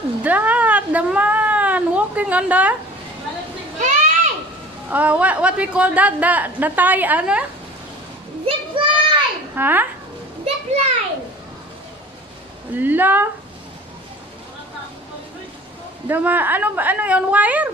at that, the man walking on the Hey! uh, what what we call that the the tie ano? Zip line! Ha? Zip line! La. The man, ano ano yon wire?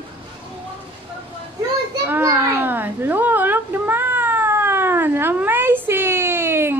No, zip line! Ah, look, look the man. Amazing.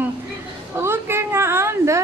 Looking on the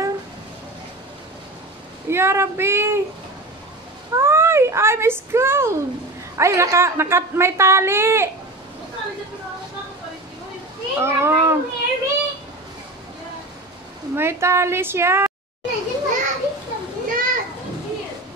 Ya Rabbi. I'm school. Ay, naka, naka, may tali. Oo. May tali siya.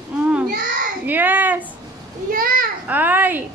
Mm. Yes. Ay,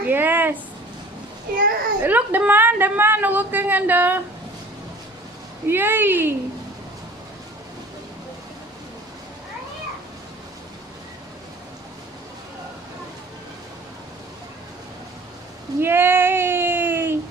yes. Look, the man, the man walking on the... Yay. Yay!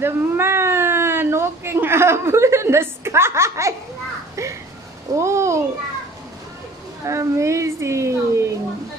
The man walking up in the sky. Oh, amazing.